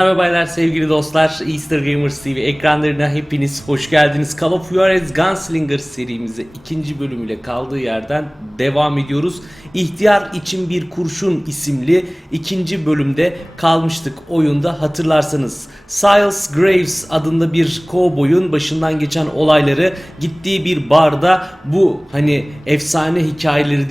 Merhaba baylar sevgili dostlar Easter Gamers TV ekranlarına hepiniz hoş geldiniz. Call of Juarez Gunslinger serimize ikinci bölümüyle kaldığı yerden devam ediyoruz. İhtiyar için bir kurşun isimli ikinci bölümde kalmıştık oyunda hatırlarsanız. Siles Graves adında bir kovboyun başından geçen olayları gittiği bir barda bu hani efsane hikayeleri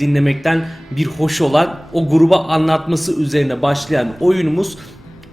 dinlemekten bir hoş olan o gruba anlatması üzerine başlayan oyunumuz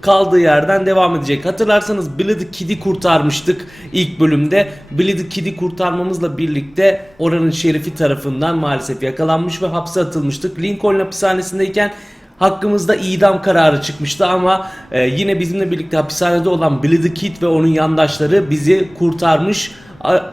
kaldığı yerden devam edecek. Hatırlarsanız Bloody Kid'i kurtarmıştık ilk bölümde. Bloody Kid'i kurtarmamızla birlikte oranın şerifi tarafından maalesef yakalanmış ve hapse atılmıştık. Lincoln hapishanesindeyken hakkımızda idam kararı çıkmıştı ama e, yine bizimle birlikte hapishanede olan Bloody Kid ve onun yandaşları bizi kurtarmış.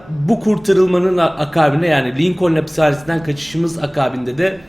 Bu kurtarılmanın akabinde yani Lincoln hapishanesinden kaçışımız akabinde de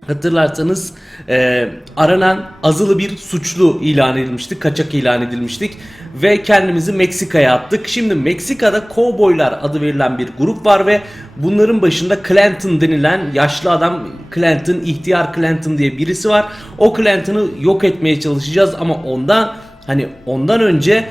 Hatırlarsanız e, aranan azılı bir suçlu ilan edilmiştik, kaçak ilan edilmiştik ve kendimizi Meksika'ya attık. Şimdi Meksika'da Cowboylar adı verilen bir grup var ve bunların başında Clanton denilen yaşlı adam Clanton, ihtiyar Clanton diye birisi var. O Clanton'ı yok etmeye çalışacağız ama ondan hani ondan önce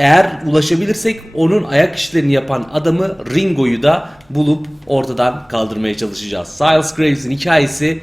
eğer ulaşabilirsek onun ayak işlerini yapan adamı Ringo'yu da bulup ortadan kaldırmaya çalışacağız. Siles Graves'in hikayesi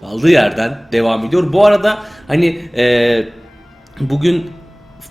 kaldığı yerden devam ediyor. Bu arada hani e, bugün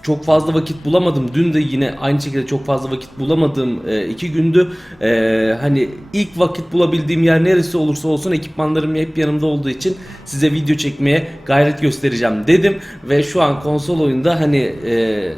çok fazla vakit bulamadım. Dün de yine aynı şekilde çok fazla vakit bulamadığım e, iki gündü. E, hani ilk vakit bulabildiğim yer neresi olursa olsun ekipmanlarım hep yanımda olduğu için size video çekmeye gayret göstereceğim dedim. Ve şu an konsol oyunda hani e,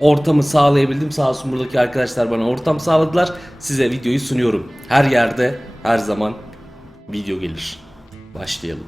ortamı sağlayabildim. Sağ olsun buradaki arkadaşlar bana ortam sağladılar. Size videoyu sunuyorum. Her yerde her zaman video gelir. Başlayalım.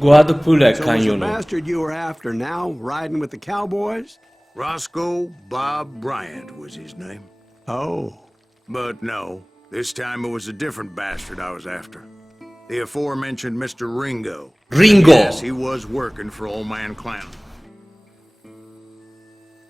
Guadalupe So was the Kanyonu. bastard you were after now riding with the cowboys? Roscoe Bob Bryant was his name. Oh, But no, this time it was a different bastard I was after. The aforementioned Mr. Ringo. Ringo. Yes, he was working for Old Man Clown.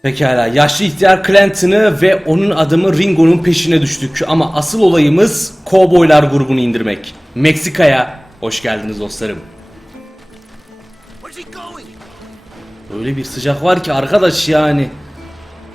Pekala yaşlı ihtiyar Clanton'ı ve onun adamı Ringo'nun peşine düştük. Ama asıl olayımız Cowboylar grubunu indirmek. Meksika'ya hoş geldiniz dostlarım. Where's he going? Öyle bir sıcak var ki arkadaş yani.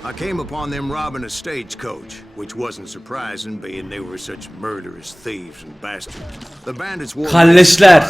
I came upon them robbing a stagecoach, which wasn't surprising, being they were such murderous thieves and bastards. The bandits wore Kalleşler.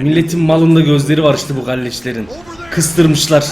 Milletin malında gözleri var işte bu kalleşlerin. Kıstırmışlar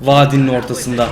vadinin ortasında.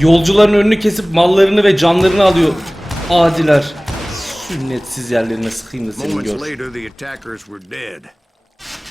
Yolcuların önünü kesip mallarını ve canlarını alıyor. Adiler. Sünnetsiz yerlerine sıkayım da seni gör.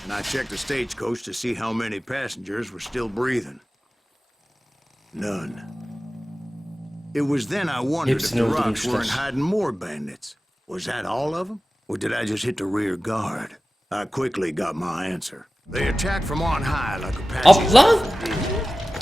And I checked the stagecoach to see how many passengers were still breathing. None. It was then I wondered if Hepsini the rocks weren't hiding more bandits. Was that all of them? Or did I just hit the rear guard? I quickly got my answer. They attacked from on high like Apaches. Ap lan!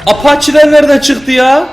Apache'ler nereden çıktı ya?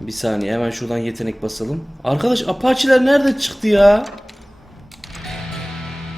Bir saniye hemen şuradan yetenek basalım. Arkadaş Apache'ler nereden çıktı ya?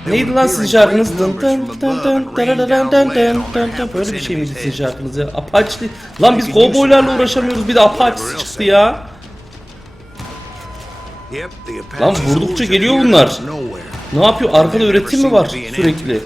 Neydi lan sizin şarkınız? Böyle bir şey miydi sizin şarkınız ya? Apache... Lan biz kovboylarla uğraşamıyoruz bir de Apache'si çıktı ya. Lan vurdukça geliyor bunlar. Ne yapıyor? Arkada üretim mi var sürekli?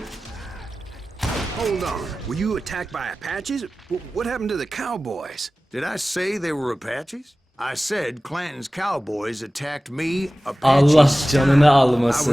Were you attacked by Apaches? What happened to the cowboys? Did I say they were Apaches? I said Clanton's cowboys attacked me, Allah canını almasın.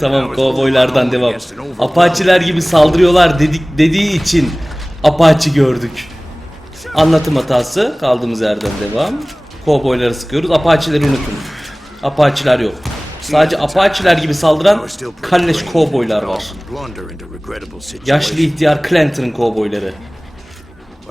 tamam kovboylardan devam. Apaçiler gibi saldırıyorlar dedik dediği için Apache gördük. Anlatım hatası kaldığımız yerden devam. Kovboyları sıkıyoruz. Apaçileri unutun. Apaçiler yok. Sadece Apaçiler gibi saldıran kalleş kovboylar var. Yaşlı ihtiyar Clanton'ın kovboyları.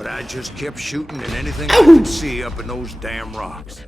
But I just kept shooting at anything I could see up in those damn rocks.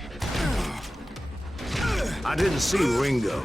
I didn't see Ringo,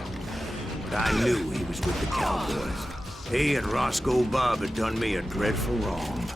but I knew he was with the cowboys. He and Roscoe Bob had done me a dreadful wrong,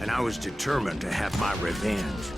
and I was determined to have my revenge.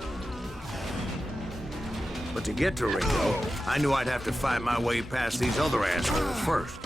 But to get to Ringo, I knew I'd have to fight my way past these other assholes first.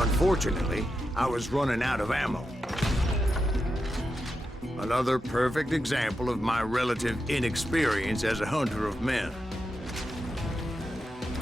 Unfortunately, I was running out of ammo. Another perfect example of my relative inexperience as a hunter of men.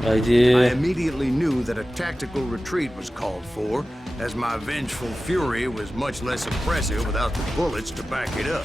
I Haydi. immediately knew that a tactical retreat was called for, as my vengeful fury was much less impressive without the bullets to back it up.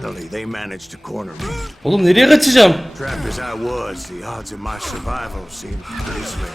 Finally, they managed to corner me. Oğlum nereye kaçacağım? Trapped as I was, the odds of my survival seemed pretty slim.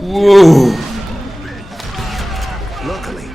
Wow. Luckily,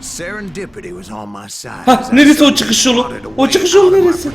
serendipity was on my side. Ha, neresi o çıkış yolu? O çıkış yolu neresi?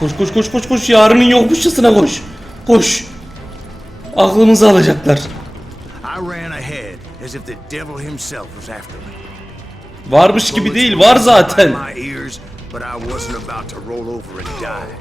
Koş koş koş koş koş yarının yokmuşçasına koş. Koş. Aklımızı alacaklar. As if the devil himself was after me. Varmış gibi değil var zaten. My ears, but I wasn't about to roll over and die.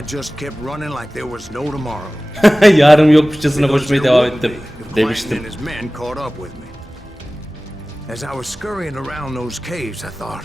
I just kept running like there was no tomorrow. Yarın yokmuşçasına koşmaya devam ettim. Demiştim. As I was scurrying around those caves, I thought,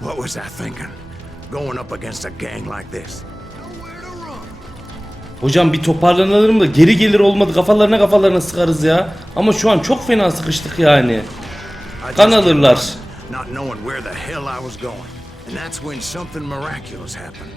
what was I thinking? Going up against a gang like this. Hocam bir toparlanalım da geri gelir olmadı kafalarına kafalarına sıkarız ya. Ama şu an çok fena sıkıştık yani. Kan alırlar. Not knowing where the hell I was going. And that's when something miraculous happened.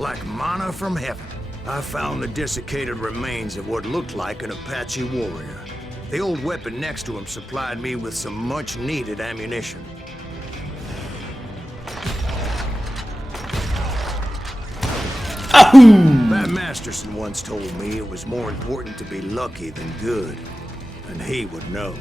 Like manna from heaven, I found the desiccated remains of what looked like an Apache warrior. The old weapon next to him supplied me with some much needed ammunition. Pat Masterson once told me it was more important to be lucky than good, and he would know.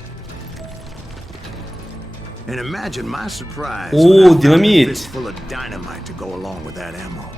And imagine my surprise Oh, when I found a dynamite. fistful of dynamite to go along with that ammo.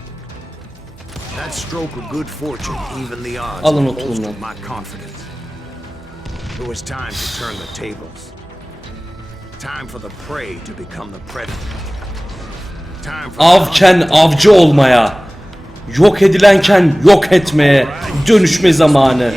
That stroke of good fortune even the odds Alın and o bolstered my confidence. It was time to turn the tables. Time for the prey to become the predator. Time for Avken avcı olmaya. Yok edilenken yok etmeye. Dönüşme zamanı.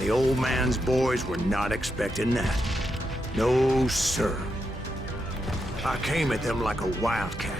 The old man's boys were not expecting that. No, sir. I came at them like a wildcat.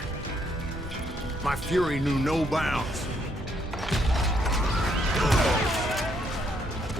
My fury knew no bounds.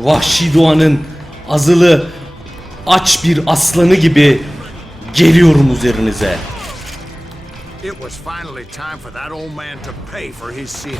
Vahşi doğanın azılı aç bir aslanı gibi geliyorum üzerinize. It was finally time for that old man to pay for his sins.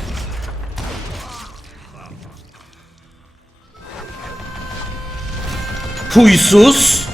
Huysuz,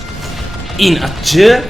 inatçı,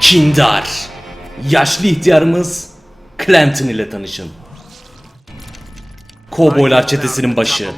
kindar. Yaşlı ihtiyarımız Clanton ile tanışın. Kovboylar çetesinin başı.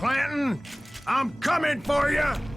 Clanton, I'm coming for you.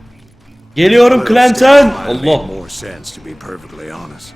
Geliyorum Clanton. Allah. more sense to be perfectly honest.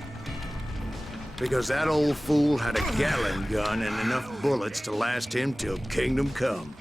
Because that old fool had a Gatling gun and enough bullets to last him till kingdom come.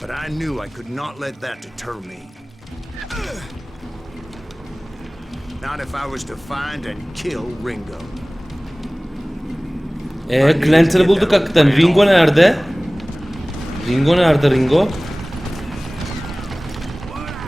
But I knew I could not let that deter me. Not if I was to find and kill Ringo. Ee, Clanton'ı bulduk hakikaten. Ringo nerede? Ringo nerede Ringo?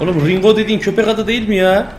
Oğlum Ringo dediğin köpek adı değil mi ya?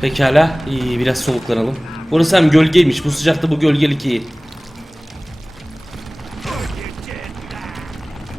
Pekala. İyi biraz soluklanalım. Burası hem gölgeymiş. Bu sıcakta bu gölgelik iyi.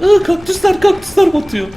Aa, kaktüsler kaktüsler batıyor.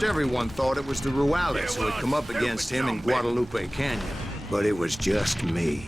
Most everyone thought it was the Ruales who had come up against him in Guadalupe Canyon, but it was just me.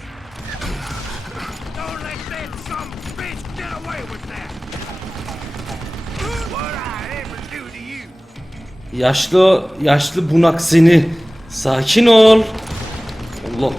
Don't let that some bitch get away with that. What I ever do to you? Yaşlı yaşlı bunak seni. Sakin ol. Allah.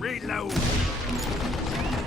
reload.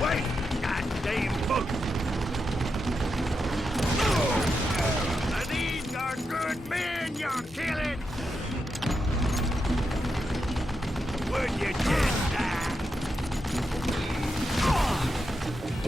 Wait,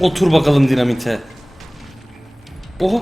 Otur bakalım dinamite. Oha.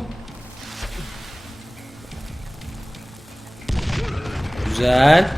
Güzel.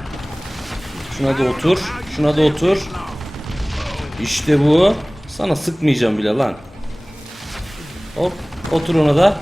Şuna da otur. Şuna da otur. İşte bu. Sana sıkmayacağım bile lan. Hop. Otur ona da.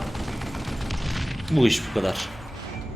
Bu iş bu kadar.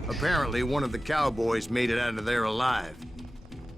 Apparently, one of the cowboys made it out of there alive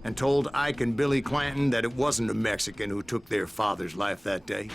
and told Ike and Billy Clanton that it wasn't a Mexican who took their father's life that day.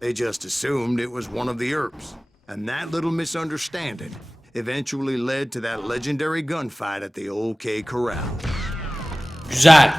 They just assumed it was one of the Earps. And that little misunderstanding eventually led to that legendary gunfight at the OK Corral. Güzel.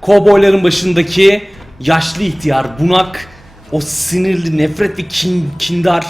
Kovboyların başındaki yaşlı ihtiyar, bunak, o sinirli, nefret ve kin, kindar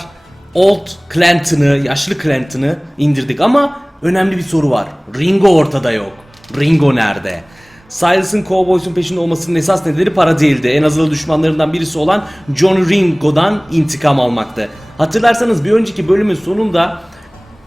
Old Clanton'ı, yaşlı Clanton'ı indirdik ama önemli bir soru var. Ringo ortada yok. Ringo nerede? Silas'ın Cowboys'un peşinde olmasının esas nedeni para değildi. En azılı düşmanlarından birisi olan John Ringo'dan intikam almaktı. Hatırlarsanız bir önceki bölümün sonunda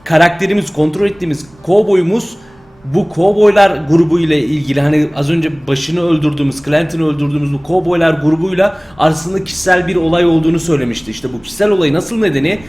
karakterimiz, kontrol ettiğimiz kovboyumuz bu kovboylar grubu ile ilgili hani az önce başını öldürdüğümüz, Clanton'ı öldürdüğümüz bu kovboylar grubuyla arasında kişisel bir olay olduğunu söylemişti. İşte bu kişisel olay nasıl nedeni?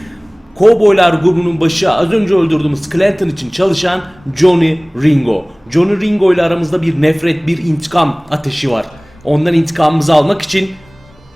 Kovboylar grubunun başı az önce öldürdüğümüz Clanton için çalışan Johnny Ringo. Johnny Ringo ile aramızda bir nefret, bir intikam ateşi var. Ondan intikamımızı almak için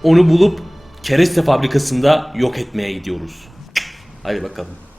onu bulup kereste fabrikasında yok etmeye gidiyoruz. Hadi bakalım.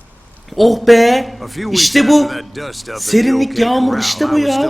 Oh be! İşte bu. Serinlik, yağmur işte bu ya.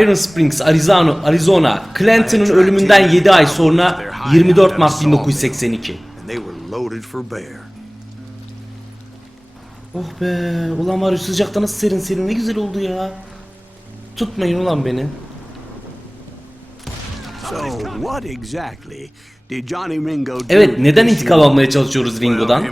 Iron Springs, Arizona, Arizona. Clanton'ın ölümünden 7 ay sonra 24 Mart 1982. And they were loaded for bear. Oh be! Ulan var sıcakta nasıl serin serin ne güzel oldu ya. Tutmayın ulan beni. Evet neden intikam almaya çalışıyoruz Ringo'dan?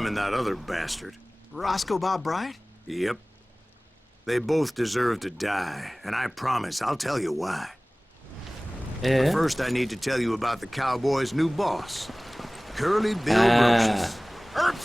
Roscoe Bob Bryant? Yep. They both deserve to die, and I promise I'll tell you why. Ee? First, I need to tell you about the Cowboys' new boss, Curly Bill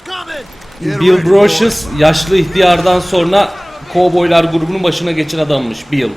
coming! Get Bill Brocious yaşlı ihtiyardan sonra Kovboylar grubunun başına geçen adammış Bill.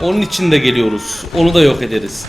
Onun için de geliyoruz. Onu da yok ederiz.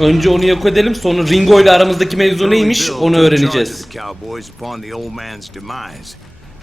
Önce onu yok edelim sonra Ringo ile aramızdaki mevzu neymiş onu öğreneceğiz.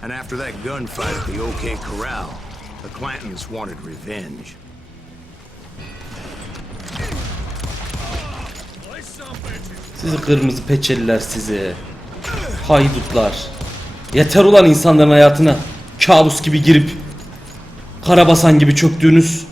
and after that gunfight at the OK Corral, the Clantons wanted revenge. Sizi kırmızı peçeliler sizi. Haydutlar. Yeter ulan insanların hayatına. Kabus gibi girip karabasan gibi çöktüğünüz.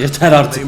Yeter artık.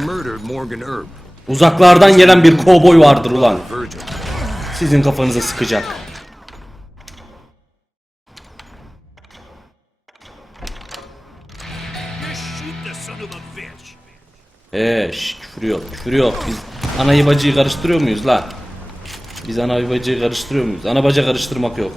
Uzaklardan gelen bir kovboy vardır ulan. Sizin kafanıza sıkacak. Eee şş, küfür yok küfür yok. Biz anayı bacıyı karıştırıyor muyuz la? Biz anayı bacıyı karıştırıyor muyuz? Ana baca karıştırmak yok.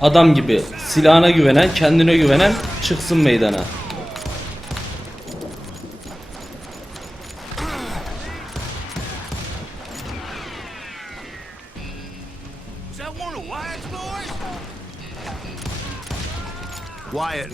Adam gibi silahına güvenen, kendine güvenen çıksın meydana.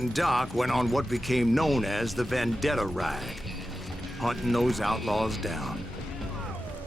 And Doc went on what became known as the Vendetta Ride, hunting those outlaws down.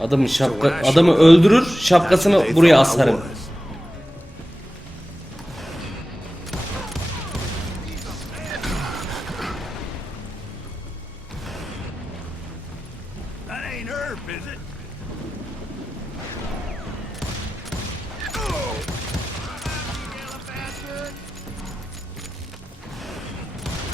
Adamın şapka adamı öldürür, şapkasını buraya asarım.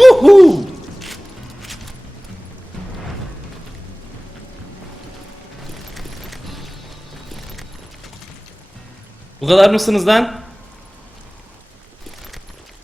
Uhu! Bu kadar mısınız lan?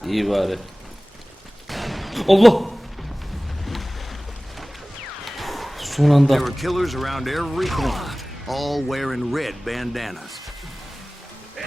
İyi bari. Allah! Son anda. There were killers around every corner, all wearing red bandanas.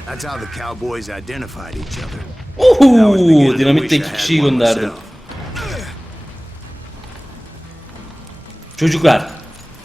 That's how the cowboys identified each other. I iki had kişiyi gönderdim. Çocuklar,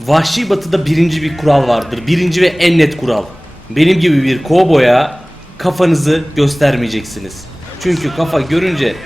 Vahşi Batı'da birinci bir kural vardır. Birinci ve en net kural. Benim gibi bir kovboya kafanızı göstermeyeceksiniz. Çünkü kafa görünce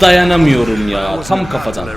dayanamıyorum ya. Tam kafadan.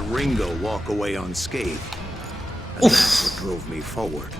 forward.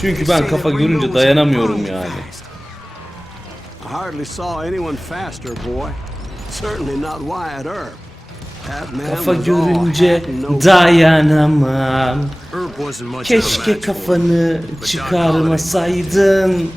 Çünkü ben kafa görünce dayanamıyorum yani. I hardly saw anyone faster, boy. Certainly not Wyatt Earp. Kafa görünce dayanamam. Keşke kafanı çıkarmasaydın.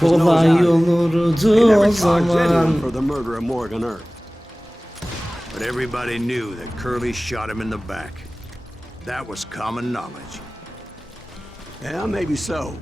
Kolay olurdu o zaman. But everybody knew that Curly shot him in the back. That was common knowledge. Yeah, maybe so.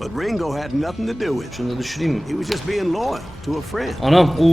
But Ringo had nothing to do with it. Şunu da düşüreyim mi? He was just being loyal to a friend. Anam, o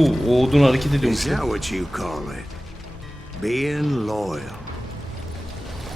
odun hareket ediyormuş. Is that what you call it? Being loyal.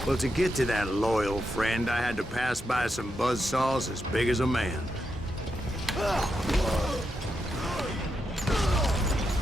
Well, to get to that loyal friend, I had to pass by some buzzsaws as big as a man.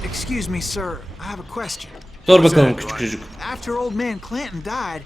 Excuse me, sir. I have a question. Sor bakalım küçük çocuk. After old man Clanton died,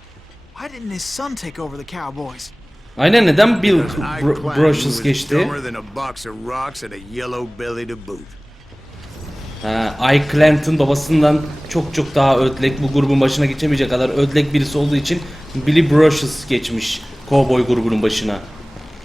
why didn't his son take over the Cowboys? Aynen neden Bill Bro- geçti? Ha, Ike Clanton babasından çok çok daha ödlek bu grubun başına geçemeyecek kadar ödlek birisi olduğu için Billy Brocious geçmiş Cowboy grubunun başına.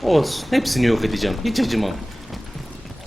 Olsun. Hepsini yok edeceğim. Hiç acımam.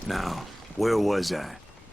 Now, where was I?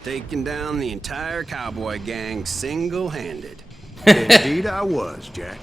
Taking down the entire cowboy gang single-handed. Indeed, I was, Jack.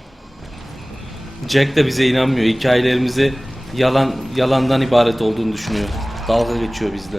Jack da bize inanmıyor. Hikayelerimizi yalan yalandan ibaret olduğunu düşünüyor. Dalga geçiyor bizde.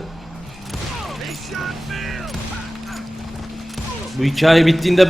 Bu hikaye bittiğinde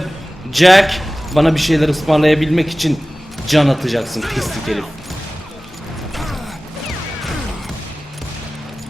Jack bana bir şeyler ısmarlayabilmek için can atacaksın pislik herif.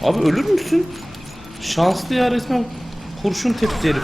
Abi ölür müsün? Şanslı ya resmen kurşun tepti herif.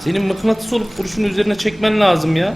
Senin mıknatıs olup kurşun üzerine çekmen lazım ya.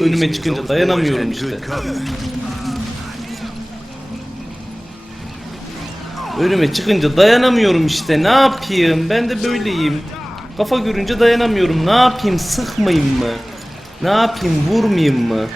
Önüme çıkınca dayanamıyorum işte. Önüme çıkınca dayanamıyorum işte. Ne yapayım? Ben de böyleyim. Kafa görünce dayanamıyorum. Ne yapayım? Sıkmayayım mı? Ne yapayım? Vurmayayım mı?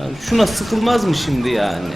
Yani şuna sıkılmaz mı şimdi yani?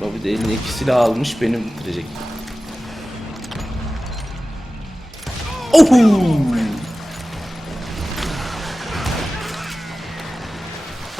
Bobby de eline iki silah almış beni bitirecek. Ohu!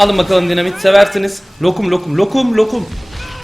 Alın bakalım dinamit seversiniz. Lokum lokum lokum lokum.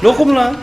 Lokum lan.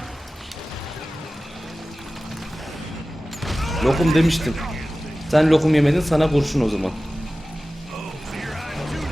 Lokum demiştim. Sen lokum yemedin sana kurşun o zaman.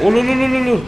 Olulululu.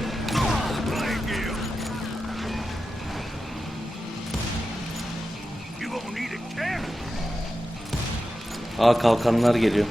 Aa kalkanlar geliyor.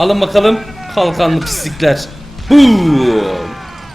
Alın bakalım kalkanlı pislikler. Boom.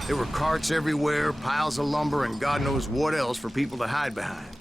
There were carts everywhere, piles of lumber, and God knows what else for people to hide behind.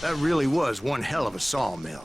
That really was one hell of a sawmill.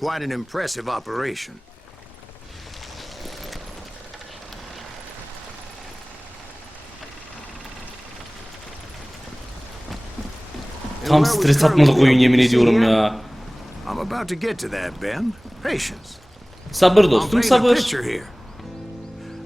Quite an impressive operation. Tam stres atmalık oyun yemin ediyorum ya. I'm about to get to that, Ben. Patience. Sabır dostum sabır. picture here.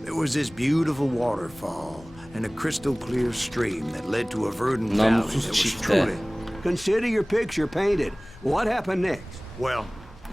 There was this beautiful waterfall and a crystal clear stream that led to a verdant valley that was truly... Consider your picture painted. What happened next? Well,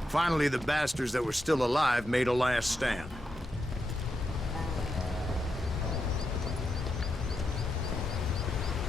finally the bastards that were still alive made a last stand.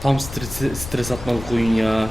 Tam stres, stres atmalık oyun ya.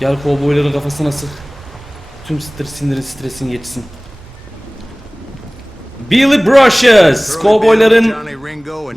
Gel kovboyların kafasına sık. Tüm stres, sinirin, stresin geçsin. Billy Brocious, kovboyların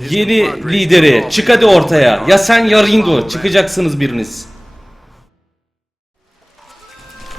yeni lideri. Çık hadi ortaya. Ya sen ya Ringo. Çıkacaksınız biriniz.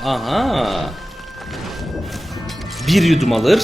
Aha. Bir yudum alır.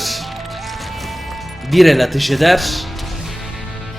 Bir el ateş eder.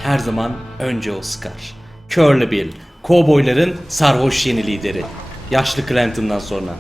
Her zaman önce o sıkar. Curly Bill. Kovboyların sarhoş yeni lideri. Yaşlı Clanton'dan sonra.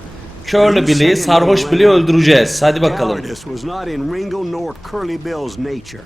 Curly Bill'i, sarhoş Bill'i öldüreceğiz. Hadi bakalım. Cowardice was not in Ringo nor Curly Bill's nature.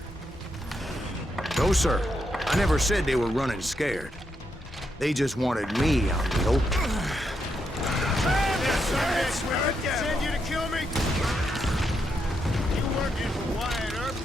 No, sir. I never said they were running scared. They just wanted me out in the open. Send you to kill me? You working for Wyatt Earp?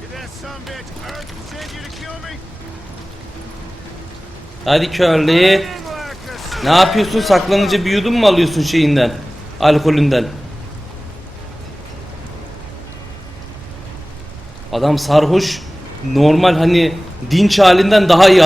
Did that son bitch Earp send you to kill me? Hadi Curly. Ne yapıyorsun? Saklanınca bir yudum mu alıyorsun şeyinden? Alkolünden. Adam sarhoş. Normal hani dinç halinden daha iyi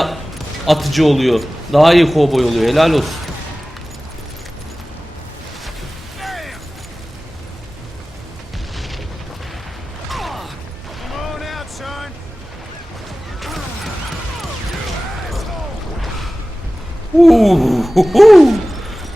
atıcı oluyor. Daha iyi kovboy oluyor. Helal olsun.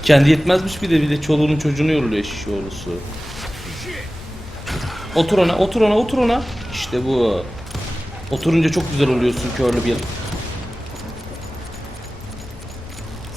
Kendi yetmezmiş bir de bir de çoluğunun çocuğunu yoruluyor şiş oğlusu. Otur ona, otur ona, otur ona. İşte bu. Oturunca çok güzel oluyorsun körlü bir.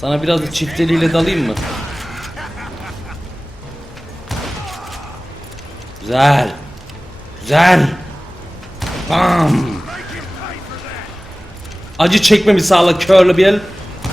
Sana biraz da çifteliğiyle dalayım mı? Güzel. Güzel. Bam. Acı çekmemi sağla Curly Bill.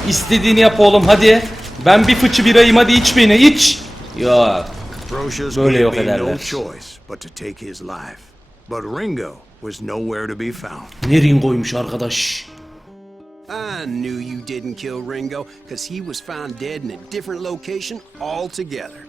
İstediğini yap oğlum hadi. Ben bir fıçı birayım hadi iç beni iç. Yok. Böyle yok ederler. But Ringo was nowhere to be found. Ne ringoymuş arkadaş. I knew you didn't kill Ringo, because he was found dead in a different location altogether.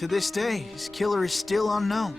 To this day, his killer is still unknown.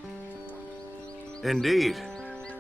Indeed.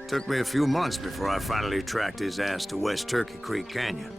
Took me a few months before I finally tracked his ass to West Turkey Creek Canyon.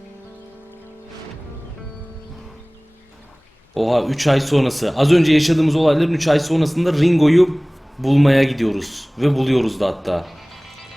Oha 3 ay sonrası. Az önce yaşadığımız olayların 3 ay sonrasında Ringo'yu bulmaya gidiyoruz. Ve buluyoruz da hatta.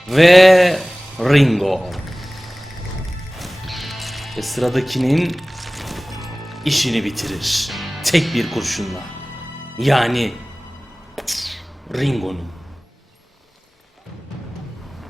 Ve Ringo. Ve sıradakinin işini bitirir. Tek bir kurşunla. Yani Ringo'nun.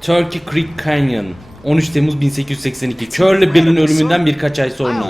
Turkey Creek Canyon 13 Temmuz 1882 Curly Bill'in ölümünden birkaç ay sonra.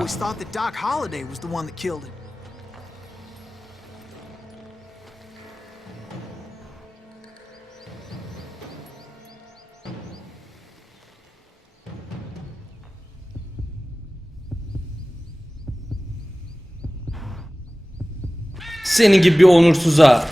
Senin gibi bir onursuza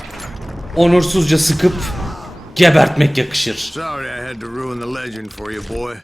onursuzca sıkıp gebertmek yakışır. Sorry I had to ruin the legend for you, boy.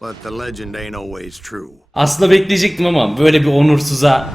But the legend ain't always true. Aslında bekleyecektim ama böyle bir onursuza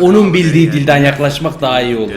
onun bildiği dilden yaklaşmak daha iyi olur.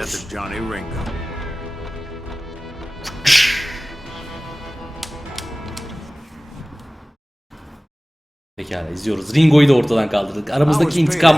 Pekala izliyoruz. Ringo'yu da ortadan kaldırdık. Aramızdaki intikam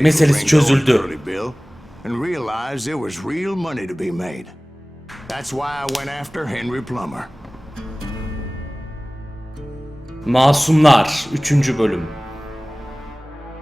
meselesi çözüldü. and Curly Bill, and realized there was real money to be made. That's why I went after Henry Plummer. Masumlar 3. bölüm.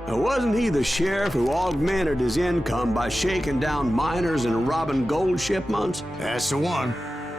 Now, wasn't he the sheriff who augmented his income by shaking down miners and robbing gold shipments? That's the one.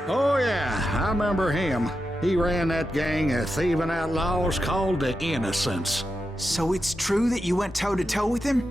Oh, yeah, I remember him. He ran that gang of thieving outlaws called the Innocents. So it's true that you went toe to toe with him?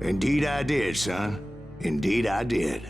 Indeed I did, son. Indeed I did.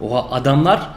Oha adamlar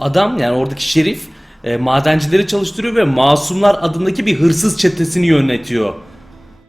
adam yani oradaki şerif e, madencileri çalıştırıyor ve Masumlar adındaki bir hırsız çetesini yönetiyor.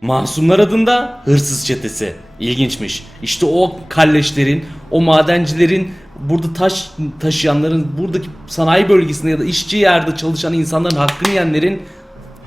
Masumlar adında hırsız çetesi. İlginçmiş. İşte o kalleşlerin, o madencilerin, burada taş taşıyanların, buradaki sanayi bölgesinde ya da işçi yerde çalışan insanların hakkını yiyenlerin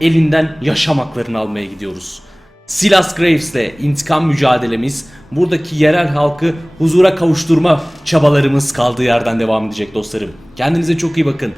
elinden yaşam haklarını almaya gidiyoruz. Silas Graves'le intikam mücadelemiz, buradaki yerel halkı huzura kavuşturma çabalarımız kaldığı yerden devam edecek dostlarım. Kendinize çok iyi bakın.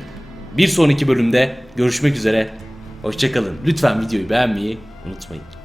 Bir sonraki bölümde görüşmek üzere. Hoşçakalın. Lütfen videoyu beğenmeyi unutmayın.